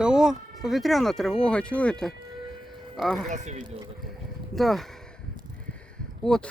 ПСО, повітряна тривога, чуєте? А, У нас і відео закончено. да. От.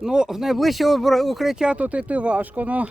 Ну, в найближче укриття тут іти важко. Ну,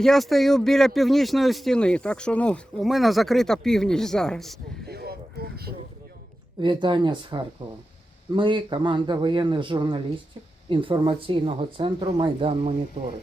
я стою біля північної стіни, так що ну, у мене закрита північ зараз. Вітання з Харкова. Ми команда воєнних журналістів інформаційного центру Майдан Моніторинг.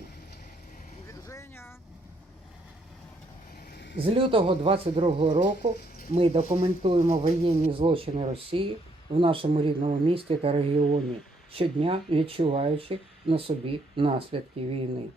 З лютого 22 року ми документуємо воєнні злочини Росії в нашому рідному місті та регіоні, щодня відчуваючи на собі наслідки війни.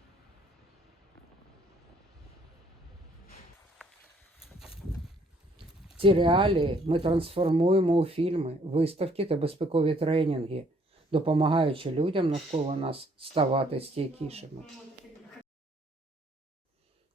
Ці реалії ми трансформуємо у фільми, виставки та безпекові тренінги, допомагаючи людям навколо нас ставати стійкішими.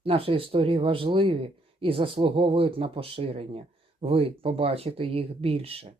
Наші історії важливі і заслуговують на поширення. Ви побачите їх більше.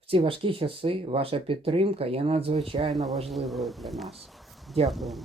В ці важкі часи ваша підтримка є надзвичайно важливою для нас. Дякуємо.